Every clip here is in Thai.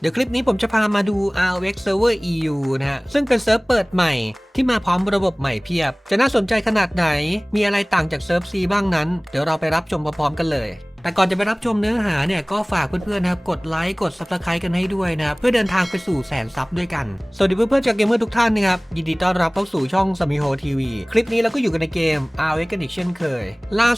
เดี๋ยวคลิปนี้ผมจะพามาดู RX Server EU นะฮะ ซึ่งเป็นเซิร์ฟเปิดใหม่ที่มาพร้อมระบบใหม่เพียบ จะน่าสนใจขนาดไหน มีอะไรต่างจากเซิร์ฟ C บ้างนั้น เดี๋ยวเราไปรับชมพร้อมๆกันเลย แต่ก่อนจะไปรับชมเนื้อหาเนี่ยก็ฝากเพื่อนๆนะครับกดไลค์กด Subscribe กันให้ด้วยนะครับเพื่อเดินทางไปสู่แสนซับด้วยกัน สวัสดีเพื่อนๆจากเกมเมอร์ทุกท่านนะครับยินดีต้อนรับเข้าสู่ช่องสมิโฮทีวีคลิปนี้เราก็อยู่กันในเกม RX กันอีกเช่นเคย ล่า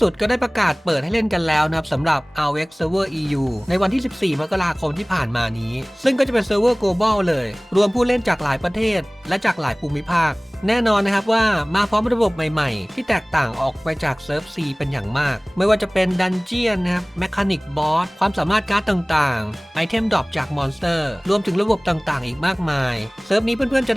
สุดก็ได้ประกาศเปิดให้เล่นกันแล้วนะครับสำหรับ RX Server EU ในวันที่ 14 มกราคมที่ผ่านมานี้ ซึ่งก็จะเป็นเซิร์ฟเวอร์ global เลย รวมผู้เล่นจากหลายประเทศ และจากหลายภูมิภาค แน่นอนนะครับว่ามาพร้อมระบบใหม่ๆ ที่แตกต่างออกไปจากเซิร์ฟ C เป็นอย่างมาก ไม่ว่าจะเป็นดันเจียนนะครับแมคานิกบอสความสามารถการ์ดต่างๆ ไอเทมดรอปจากมอนสเตอร์ รวมถึงระบบต่างๆ อีกมากมาย เซิร์ฟนี้เพื่อนๆ จะ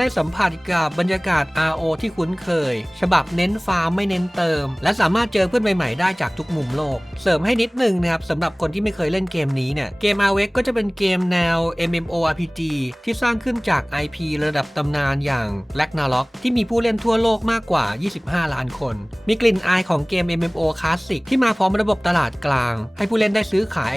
ได้สัมผัสกับบรรยากาศ RO ที่คุ้นเคย ฉบับเน้นฟาร์มไม่เน้นเติม และสามารถเจอเพื่อนใหม่ๆได้จากทุกมุมโลก เสริมให้นิดนึงนะครับสำหรับคนที่ไม่เคยเล่นเกมนี้เนี่ยเกม RX ก็จะเป็นเกมแนว MMORPG ที่สร้างขึ้นจาก IP ระดับตำนานอย่าง Ragnarok ที่มีผู้เล่นทั่วโลกมากกว่า 25 ล้านคน มีกลิ่นอายของเกม MMO คลาสสิกที่มาพร้อมระบบตลาดกลาง ให้ผู้เล่นได้ซื้อขายไอ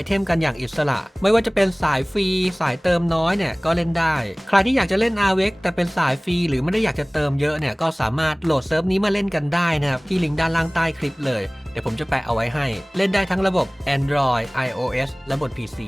เทมกันอย่างอิสระ ไม่ว่าจะเป็นสายฟรี สายเติมน้อยเนี่ยก็เล่นได้ ใครที่อยากจะเล่น RX แต่เป็นสายฟรี หรือไม่ได้อยากจะเติมเยอะเนี่ยก็สามารถโหลดเซิร์ฟนี้มาเล่นกันได้นะครับที่ลิงก์ด้านล่างใต้คลิปเลยเดี๋ยวผมจะแปะเอาไว้ให้ เล่นได้ทั้งระบบ Android iOS และบน PC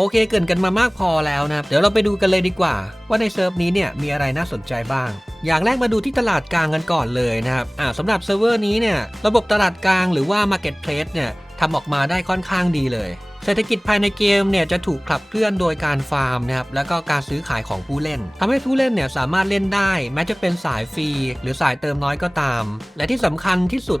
โอเคเกินกันมามากพอแล้วนะเดี๋ยวเราไปดูกันเลยดีกว่า ว่าในเซิร์ฟนี้เนี่ยมีอะไรน่าสนใจบ้าง อย่างแรกมาดูที่ตลาดกลางกันก่อนเลยนะครับอ่าสำหรับเซิร์ฟเวอร์นี้เนี่ยระบบตลาดกลางหรือว่า Marketplace เนี่ยทำออกมาได้ค่อนข้างดีเลย เศรษฐกิจภายในเกมเนี่ยจะถูกขับเคลื่อนโดยการฟาร์มนะครับแล้วก็การซื้อขายของผู้เล่นทำให้ผู้เล่นเนี่ยสามารถเล่นได้ แม้จะเป็นสายฟรีหรือสายเติมน้อยก็ตาม และที่สำคัญที่สุด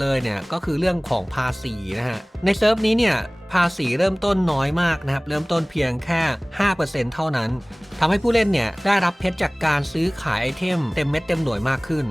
เลยเนี่ยก็คือเรื่องของภาษีนะฮะในเซิร์ฟนี้เนี่ยภาษีเริ่มต้นน้อยมากนะครับ เริ่มต้นเพียงแค่ 5%เท่านั้น ทำให้ผู้เล่นเนี่ยได้รับเพชรจากการซื้อขายไอเทมเต็มเม็ดเต็มหน่วยมากขึ้น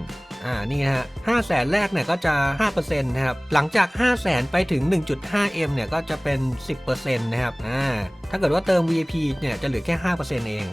อ่านี่ฮะห้าแสนแรกเนี่ยก็จะ 5%นะครับ หลังจาก 5 0 0แสนไปถึง 1.5M เนี่ยก็จะเป็น 10%นะครับอ่าถ้าเกิดว่าเติม VIP เนี่ยจะเหลือแค่ 5%เอง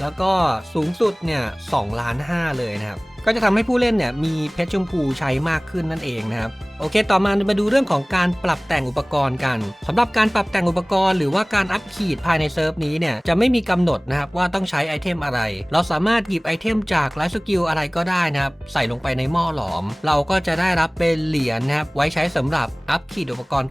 แล้วก็สูงสุดเนี่ย2ล้าน5เลยนะครับ ก็จะทำให้ผู้เล่นเนี่ยมีเพชรชมพูใช้มากขึ้นนั่นเองนะครับ โอเค ต่อมามาดูเรื่องของการปรับแต่งอุปกรณ์กันสำหรับการปรับแต่งอุปกรณ์หรือว่าการอัพขีดภายในเซิร์ฟนี้เนี่ยจะไม่มีกำหนดนะครับว่าต้องใช้ไอเทมอะไร เราสามารถหยิบไอเทมจากไลฟ์สกิลอะไรก็ได้นะครับใส่ลงไปในหม้อหลอม เราก็จะได้รับเป็นเหรียญนะครับไว้ใช้สำหรับอัพขีดอุปกรณ์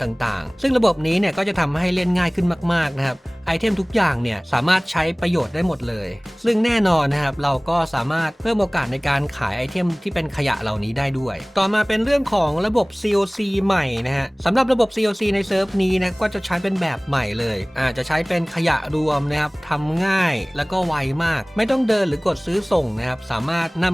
ต่างๆ ซึ่งระบบนี้เนี่ยก็จะทำให้เล่นง่ายขึ้นมาก ๆนะครับไอเทมทุกอย่างเนี่ยสามารถใช้ประโยชน์ได้หมดเลย ซึ่งแน่นอนนะครับเราก็สามารถเพิ่มโอกาสในการขายไอเทมที่เป็นขยะเหล่านี้ได้ด้วย ต่อมาเป็นเรื่องของระบบ COC ใหม่นะฮะสำหรับระบบ COC ในเซิร์ฟนี้นะก็จะใช้เป็นแบบใหม่เลยอาจจะใช้เป็นขยะรวมนะครับทำง่ายแล้วก็ไวมาก ไม่ต้องเดินหรือกดซื้อส่งนะครับสามารถน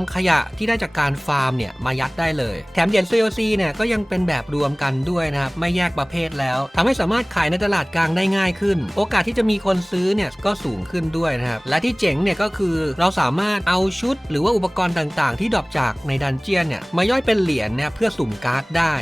ำขยะที่ได้จากการฟาร์มเนี่ยมายัดได้เลย แถมเหรียญ COC เนี่ยก็ยังเป็นแบบรวมกันด้วยนะครับไม่แยกประเภทแล้วทำให้สามารถขายในตลาดกลางได้ง่ายขึ้น โอกาสที่จะมีคนซื้อเนี่ยก็สูงขึ้นด้วยนะครับและที่เจ๋งเนี่ยก็คือเราสามารถเอาชุด หรือว่าอุปกรณ์ต่างๆ ที่ดรอปจากในดันเจียนเนี่ยมาย่อยเป็นเหรียญเนี่ยเพื่อสุ่มการ์ดได้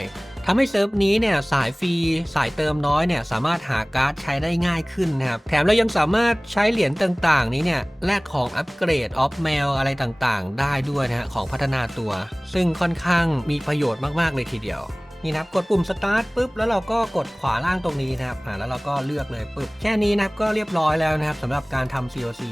ทำให้เซิร์ฟนี้เนี่ยสายฟรีสายเติมน้อยเนี่ยสามารถหาการ์ดใช้ได้ง่ายขึ้นนะครับ แถมเรายังสามารถใช้เหรียญต่างๆ นี้เนี่ยแลกของอัปเกรดออฟแมวอะไรต่างๆ ได้ด้วยนะฮะของพัฒนาตัว ซึ่งค่อนข้างมีประโยชน์มากๆเลยทีเดียวนี่นะครับกดปุ่ม start ปุ๊บแล้วเราก็กดขวาล่างตรงนี้นะครับแล้วเราก็เลือกเลยปุ๊บแค่นี้นะครับก็เรียบร้อยแล้วนะครับสำหรับการทำ COC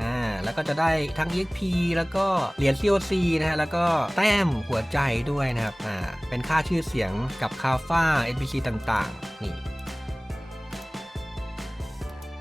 อ่าแล้วก็จะได้ทั้ง EXP แล้วก็เหรียญ COC นะฮะแล้วก็แต้มหัวใจด้วยนะครับอ่าเป็นค่าชื่อเสียงกับคาฟ้า NPC ต่างๆ นี่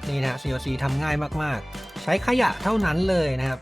นี่นะ COC ทำง่ายมากๆ ใช้ขยะเท่านั้นเลยนะครับ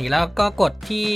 นี่แล้วก็กดที่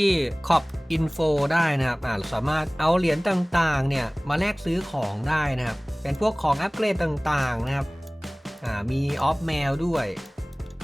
ขอบ info ได้นะครับอ่าสามารถเอาเหรียญต่างๆเนี่ยมาแลกซื้อของได้นะครับ เป็นพวกของอัปเกรดต่างๆนะครับอ่ามีออฟแมวด้วย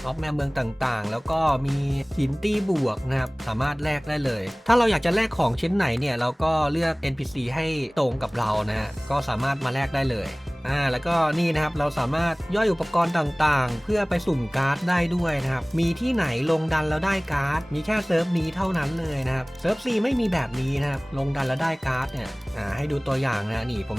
ออฟแมวเมืองต่างๆ แล้วก็มีหินตีบวกนะครับ สามารถแลกได้เลย ถ้าเราอยากจะแลกของชิ้นไหนเนี่ย เราก็เลือก NPC ให้ตรงกับเรานะฮะก็สามารถมาแลกได้เลย อ่าแล้วก็นี่นะครับเราสามารถย่อยอุปกรณ์ต่างๆ เพื่อไปสุ่มการ์ดได้ด้วยนะครับ มีที่ไหนลงดันแล้วได้การ์ด มีแค่เซิร์ฟนี้เท่านั้นเลยนะครับ เซิร์ฟซีไม่มีแบบนี้นะครับ ลงดันแล้วได้การ์ดเนี่ยอ่าให้ดูตัวอย่างนะนี่ผม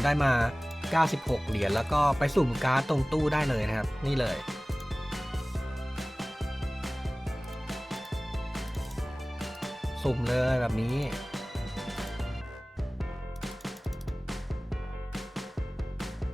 ได้มา 96 เหรียญแล้วก็ไปสุ่มการ์ดตรงตู้ได้เลยนะครับ นี่เลยสุ่มเลยแบบนี้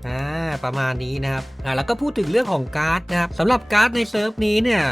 อ่าประมาณนี้นะครับอ่าแล้วก็พูดถึงเรื่องของการ์ดนะครับสำหรับการ์ดในเซิร์ฟนี้เนี่ย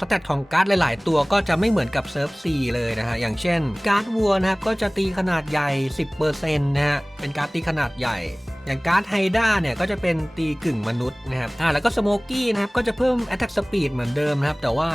สแตทของการ์ดหลาย ๆ ตัวก็จะไม่เหมือนกับเซิร์ฟ C เลยนะฮะ อย่างเช่น การ์ดวัวนะครับก็จะตีขนาดใหญ่ 10%นะฮะ เป็นการ์ดตีขนาดใหญ่ อย่างการ์ดไฮด้าเนี่ยก็จะเป็นตีกึ่งมนุษย์นะครับ อ่าแล้วก็สโมกี้นะครับก็จะเพิ่ม Attack Speed เหมือนเดิมนะครับ แต่ว่า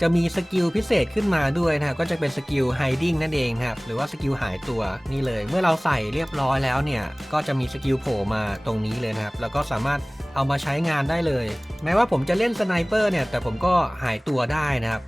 จะมีสกิลพิเศษขึ้นมาด้วยนะครับก็จะเป็นสกิล hiding นั่นเองครับหรือว่าสกิลหายตัวนี่เลย เมื่อเราใส่เรียบร้อยแล้วเนี่ยก็จะมีสกิลโผล่มาตรงนี้เลยนะครับแล้วก็สามารถเอามาใช้งานได้เลย แม้ว่าผมจะเล่นสไนเปอร์เนี่ยแต่ผมก็หายตัวได้นะครับ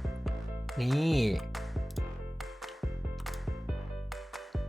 นี่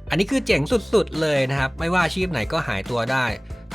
อันนี้คือเจ๋งสุดๆเลยนะครับ ไม่ว่าอาชีพไหนก็หายตัวได้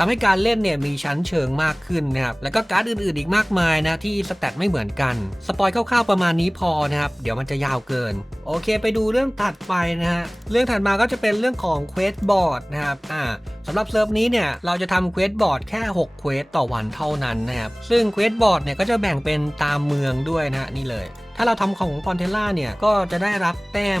ทำให้การเล่นเนี่ยมีชั้นเชิงมากขึ้นนะครับ แล้วก็การ์ดอื่นๆอีกมากมายนะที่สแตทไม่เหมือนกัน สปอยคร่าวๆประมาณนี้พอนะครับ เดี๋ยวมันจะยาวเกิน โอเค ไปดูเรื่องถัดไปนะฮะ เรื่องถัดมาก็จะเป็นเรื่องของเควสบอร์ดนะครับ อ่าสำหรับเซิร์ฟนี้เนี่ยเราจะทำเควสบอร์ดแค่ 6 เควสต่อวันเท่านั้นนะครับ ซึ่งเควสบอร์ดเนี่ยก็จะแบ่งเป็นตามเมืองด้วยนะฮะนี่เลย ถ้าเราทำของพอนเทล่าเนี่ยก็จะได้รับแต้ม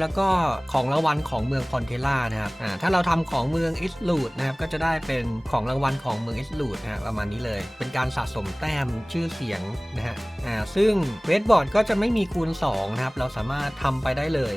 แล้วก็ของรางวัลของเมืองพอนเทล่านะครับอ่าถ้าเราทำของเมืองอิสลูดนะครับก็จะได้เป็นของรางวัลของเมืองอิสลูดนะฮะประมาณนี้เลย เป็นการสะสมแต้มชื่อเสียงนะฮะอ่าซึ่งเวทบอร์ดก็จะไม่มีคูณ2นะครับเราสามารถทำไปได้เลย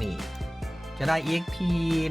นี่จะได้ EXP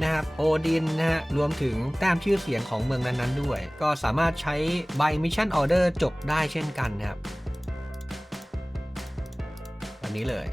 นะครับ โอดินนะฮะ รวมถึงแต้มชื่อเสียงของเมืองนั้นๆด้วย ก็สามารถใช้ใบมิชชั่นออเดอร์จบได้เช่นกันนะครับ อันนี้เลย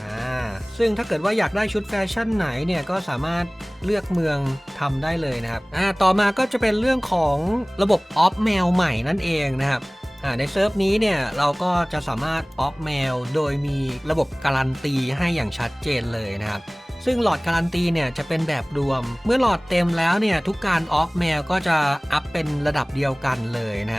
อ่าซึ่งถ้าเกิดว่าอยากได้ชุดแฟชั่นไหนเนี่ยก็สามารถเลือกเมืองทำได้เลยนะครับอ่าต่อมาก็จะเป็นเรื่องของระบบออฟแมวใหม่นั่นเองนะครับอ่าในเซิร์ฟนี้เนี่ยเราก็จะสามารถออฟแมวโดยมีระบบการันตีให้อย่างชัดเจนเลยนะครับ ซึ่งหลอดการันตีเนี่ยจะเป็นแบบรวม เมื่อหลอดเต็มแล้วเนี่ยทุกการออฟแมวก็จะอัพเป็นระดับเดียวกันเลยนะค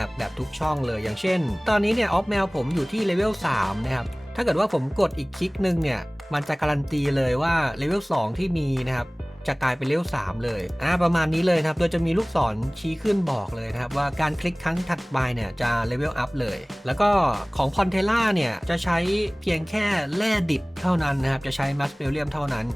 รับแบบทุกช่องเลยอย่างเช่น ตอนนี้เนี่ยออฟแมวผมอยู่ที่เลเวล3นะครับถ้าเกิดว่าผมกดอีกคลิกหนึ่งเนี่ยมันจะการันตีเลยว่าเลเวล2ที่มีนะครับจะกลายเป็นเลเวล3เลย อ่า ประมาณนี้เลยนะครับ โดยจะมีลูกศรชี้ขึ้นบอกเลยนะครับ ว่าการคลิกครั้งถัดไปเนี่ยจะเลเวลอัพเลย แล้วก็ของพอนเทล่าเนี่ย จะใช้เพียงแค่แร่ดิบเท่านั้นนะครับ จะใช้มัสเปเลียมเท่านั้น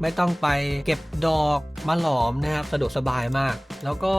ไม่ต้องไปเก็บดอกมาหลอมนะครับ สะดวกสบายมาก แล้วก็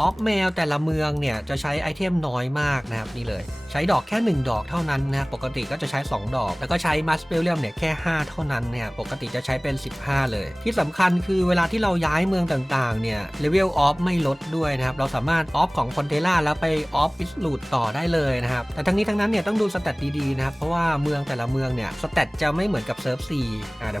ออฟแมวแต่ละเมืองเนี่ยจะใช้ไอเทมน้อยมากนะครับนี่เลยใช้ดอกแค่ 1 ดอกเท่านั้นนะครับปกติก็จะใช้ 2 ดอก แล้วก็ใช้มัสเปลเลียมเนี่ยแค่ 5 เท่านั้นเนี่ยปกติจะใช้เป็น 15 เลย ที่สำคัญคือเวลาที่เราย้ายเมืองต่างๆเนี่ยเลเวลออฟไม่ลดด้วยนะครับเราสามารถออฟของคอนเทล่าแล้วไปออฟอิสลูดต่อได้เลยนะครับแต่ทั้งนี้ทั้งนั้นเนี่ยต้องดูสแตตดีๆนะครับเพราะว่าเมืองแต่ละเมืองเนี่ยสแตตจะไม่เหมือนกับเซิร์ฟซีอ่าเดี๋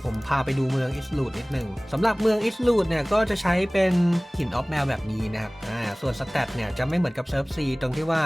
ยวผมพาไปดูเมืองอิสลูดนิดนึงสำหรับเมืองอิสลูดเนี่ยก็จะใช้เป็นหินออฟแมวแบบนี้นะครับอ่าส่วนสแตตเนี่ยจะไม่เหมือนกับเซิร์ฟซีตรงที่ว่า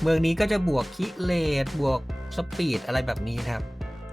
เมืองนี้ก็จะบวกคิเลตบวกสปีดอะไรแบบนี้นะครับ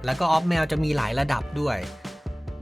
แล้วก็ออฟแมวจะมีหลายระดับด้วย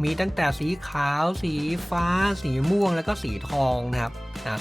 มีตั้งแต่สีขาว สีฟ้า สีม่วงแล้วก็สีทองนะครับ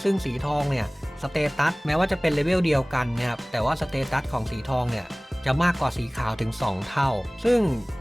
ซึ่งสีทองเนี่ยสเตตัสแม้ว่าจะเป็นเลเวลเดียวกันนะครับแต่ว่าสเตตัสของสีทองเนี่ยจะมากกว่าสีขาวถึง 2 เท่า ซึ่ง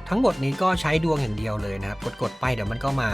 ทั้งหมดนี้ก็ใช้ดวงอย่างเดียวเลยนะครับ กดๆไปเดี๋ยวมันก็มา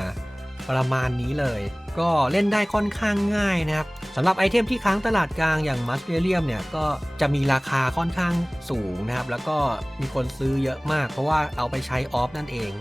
ประมาณนี้เลย ก็เล่นได้ค่อนข้างง่ายนะครับสำหรับไอเทมที่ค้างตลาดกลางอย่างมัสเตเรียมเนี่ยก็จะมีราคาค่อนข้างสูงนะครับ แล้วก็มีคนซื้อเยอะมาก เพราะว่าเอาไปใช้ออฟนั่นเอง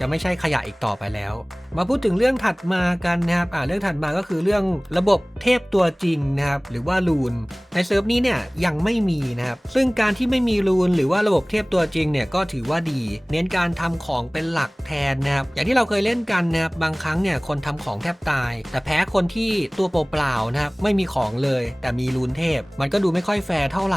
จะไม่ใช่ขยะอีกต่อไปแล้ว มาพูดถึงเรื่องถัดมากันนะครับอ่าเรื่องถัดมาก็คือเรื่องระบบเทพตัวจริงนะครับหรือว่าลูน ในเซิร์ฟนี้เนี่ยยังไม่มีนะครับซึ่งการที่ไม่มีลูน หรือว่าระบบเทพตัวจริงเนี่ยก็ถือว่าดี เน้นการทำของเป็นหลักแทนนะครับอย่างที่เราเคยเล่นกันนะครับบางครั้งเนี่ยคนทำของแทบตาย แต่แพ้คนที่ตัวเปล่าๆนะครับไม่มีของเลย แต่มีลูนเทพ มันก็ดูไม่ค่อยแฟร์เท่าไห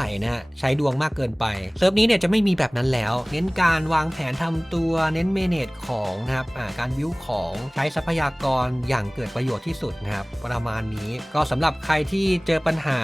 ร่นะใช้ดวงมากเกินไปเซิร์ฟนี้เนี่ยจะไม่มีแบบนั้นแล้ว เน้นการวางแผนทำตัว เน้นเมเนจของนะครับการวิวของใช้ทรัพยากรอย่างเกิดประโยชน์ที่สุดนะครับประมาณนี้ก็สำหรับใครที่เจอปัญหา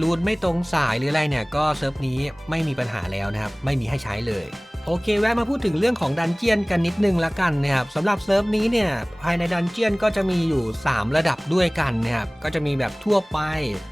รูนไม่ตรงสายหรืออะไรเนี่ยก็เซิร์ฟนี้ไม่มีปัญหาแล้วนะครับไม่มีให้ใช้เลยโอเค แวะมาพูดถึงเรื่องของดันเจียนกันนิดนึงละกันนะครับสำหรับเซิร์ฟนี้เนี่ยภายในดันเจียนก็จะมีอยู่ 3 ระดับด้วยกันนะครับก็จะมีแบบทั่วไป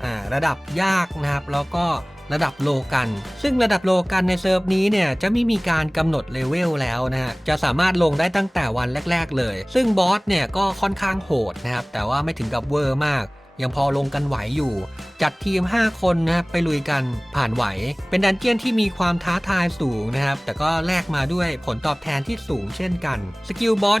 อ่าระดับยากนะครับแล้วก็ ระดับโลกัน ซึ่งระดับโลกันในเซิร์ฟนี้เนี่ยจะไม่มีการกำหนดเลเวลแล้วนะฮะจะสามารถลงได้ตั้งแต่วันแรก ๆ เลย ซึ่งบอสเนี่ยก็ค่อนข้างโหดนะครับแต่ว่าไม่ถึงกับเวอร์มากยังพอลงกันไหวอยู่ จัดทีม 5 คนนะครับไปลุยกันผ่านไหว เป็นดันเจียนที่มีความท้าทายสูงนะครับ แต่ก็แลกมาด้วยผลตอบแทนที่สูงเช่นกัน สกิลบอส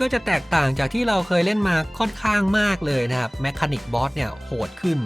ก็จะแตกต่างจากที่เราเคยเล่นมาค่อนข้างมากเลยนะครับ แมคานิกบอสเนี่ยโหดขึ้น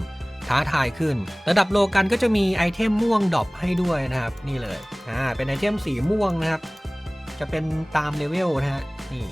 ท้าทายขึ้น ระดับโลกันก็จะมีไอเทมม่วงดรอปให้ด้วยนะครับนี่เลยอ่าเป็นไอเทมสีม่วงนะครับ จะเป็นตามเลเวลนะฮะนี่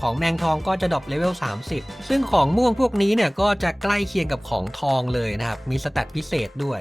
ของแมงทองก็จะดรอปเลเวล 30 ซึ่งของม่วงพวกนี้เนี่ยก็จะใกล้เคียงกับของทองเลยนะครับ มีสแตทพิเศษด้วย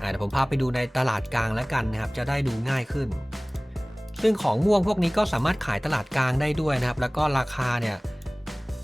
อ่าเดี๋ยวผมพาไปดูในตลาดกลางแล้วกันนะครับ จะได้ดูง่ายขึ้น ซึ่งของม่วงพวกนี้ก็สามารถขายตลาดกลางได้ด้วยนะครับ แล้วก็ราคาเนี่ย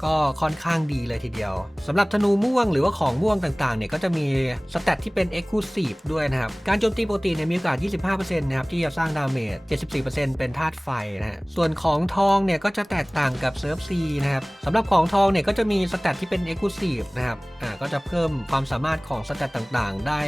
ก็ค่อนข้างดีเลยทีเดียวสำหรับธนูม่วงหรือว่าของม่วงต่างๆเนี่ยก็จะมีสเตตที่เป็น Exclusive ด้วยนะครับ การโจมตีปกติเนี่ยมีโอกาส 25%นะครับที่จะสร้างดาเมจ 74%เป็นธาตุไฟนะฮะส่วนของทองเนี่ยก็จะแตกต่างกับเซิร์ฟซีนะครับสำหรับของทองเนี่ยก็จะมีสเตตที่เป็น Exclusive นะครับอ่าก็จะเพิ่มความสามารถของสเตตต่างๆ ได้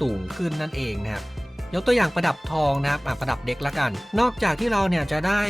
สูงขึ้นนั่นเองนะครับ ยกตัวอย่างประดับทองนะครับประดับเด็กละกัน นอกจากที่เราเนี่ยจะได้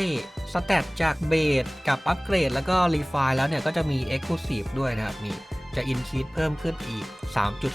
สเตตจากเบสกับอัปเกรด แล้วก็รีไฟล์แล้วเนี่ยก็จะมี Exclusive ด้วยนะครับนี่จะอินคีเพิ่มขึ้นอีก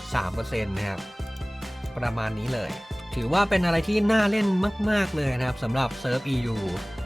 3.3%นะครับประมาณนี้เลย ถือว่าเป็นอะไรที่น่าเล่นมาก ๆ เลยนะครับสำหรับเซิร์ฟ EU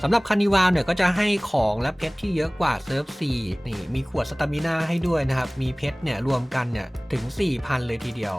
สำหรับคานิวาลเนี่ยก็จะให้ของและเพชรที่เยอะกว่าเซิร์ฟ C นี่มีขวดสตามิน่าให้ด้วยนะครับ มีเพชรเนี่ยรวมกันเนี่ยถึง 4,000 เลยทีเดียว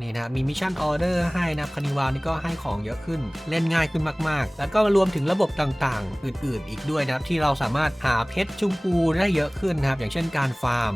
นี่นะมีมิชชั่นออเดอร์ให้นะคานิวานี่ก็ให้ของเยอะขึ้นเล่นง่ายขึ้นมาก ๆ แล้วก็รวมถึงระบบต่างๆ อื่นๆ อีกด้วยนะครับ ที่เราสามารถหาเพชรชุมพูได้เยอะขึ้นนะครับ อย่างเช่นการฟาร์ม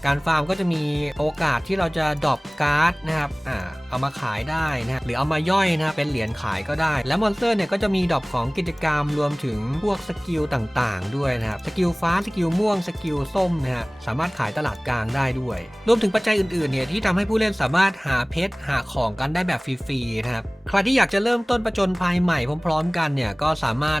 การฟาร์มก็จะมีโอกาสที่เราจะดรอปการ์ดนะครับอเอามาขายได้นะรหรือเอามาย่อยนะเป็นเหรียญขายก็ได้ และมอนสเตอร์เนี่ยก็จะมีดรอปของกิจกรรมรวมถึงพวกสกิลต่างๆ ด้วยนะครับสกิลฟ้าสกิลม่วงสกิลส้มนะฮะสามารถขายตลาดกลางได้ด้วย รวมถึงปัจจัยอื่นๆเนี่ยที่ทำให้ผู้เล่นสามารถหาเพชรหาของกันได้แบบฟรีๆนะครับ ใครที่อยากจะเริ่มต้นประจนภัยใหม่พร้อมๆ กันเนี่ยก็สามารถ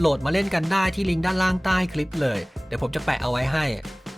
โหลดมาเล่นกันได้ที่ลิงก์ด้านล่างใต้คลิปเลย เดี๋ยวผมจะแปะเอาไว้ให้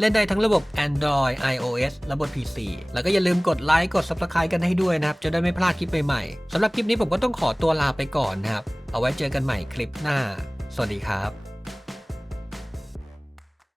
เล่นได้ทั้งระบบ Android iOS และบน PC แล้วก็อย่าลืมกดไลค์กด Subscribe กันให้ด้วยนะครับ จะได้ไม่พลาดคลิปใหม่ๆสำหรับคลิปนี้ผมก็ต้องขอตัวลาไปก่อนนะครับ เอาไว้เจอกันใหม่คลิปหน้า สวัสดีครับ